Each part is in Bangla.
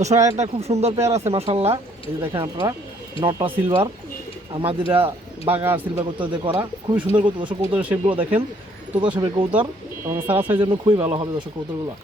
দর্শক একটা খুব সুন্দর পেয়ার আছে মাসাল্লাহ এই দেখেন আপনারা, নটটা সিলভার আমাদেরা বাগা সিলভার কৌতর দিয়ে করা। খুবই সুন্দর কৌতর দর্শক কৌতরের শেপগুলো দেখেন। তোতা শেপের কৌতর এবং সারা সাইজের জন্য খুবই ভালো হবে দর্শক কৌতরগুলো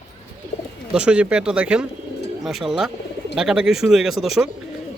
দর্শক যে পেয়ারটা দেখেন মাসাল্লাহ ডাকাটাকে শুরু হয়ে গেছে দর্শক।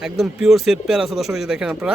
একদম পিওর সেট পেয়ার আছে দর্শক, এই যে দেখেন আপনারা।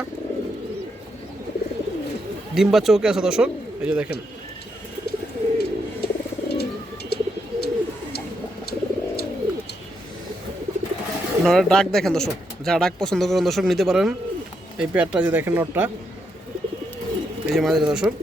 ডিম্বা চৌকে আছে দর্শক, এই যে দেখেন। নরের ডাক দেখেন দর্শক। যা ডাক পছন্দ করেন দর্শক নিতে পারেন। এই পেয়ারটা যে দেখেন নটটা। এই যে মাঝের দর্শক।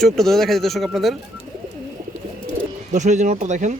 চোখটা ধরে দেখা যায় দর্শক আপনাদের। দর্শক, এই যে নটটা দেখেন।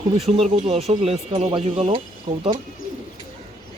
খুবই সুন্দর কৌতুক দর্শক লেস কালো বাজু কালো কবুতর।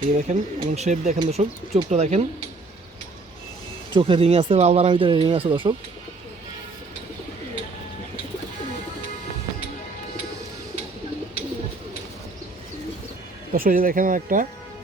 এই দেখেন, এবং শেপ দেখেন দর্শক, চোখটা দেখেন। চোখে রিং আছে, লাল দানার ভিতরে রিং আছে দর্শক। দর্শক যে দেখেন একটা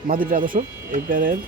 মাদিটা দর্শক এই প্যারের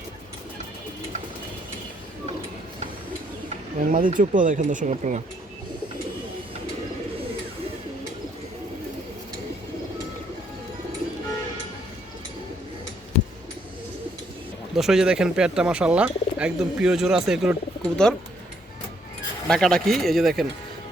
মাদির চোখটাও দেখেন দর্শক আপনারা। দর্শক যে দেখেন পেয়ারটা মাসাল্লাহ একদম পিওর জোড়া আছে এগুলো কবুতর। ডাকাডাকি, এই যে দেখেন।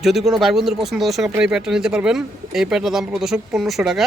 যদি কোনো ভাই বন্ধুর পছন্দ দর্শক, আপনারা এই প্যাডটা নিতে পারবেন। এই প্যাডটার দাম দর্শক পনেরোশো টাকা।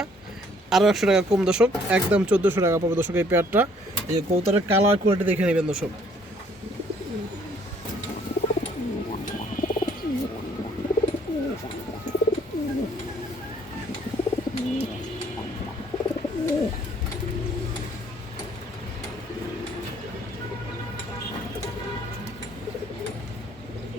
আরও একশো টাকা কম দর্শক, একদম চোদ্দোশো টাকা পড়বে দর্শক এই পেয়ারটা এই কৌতারের কালার কোয়ালিটি দেখে নেবেন দর্শক।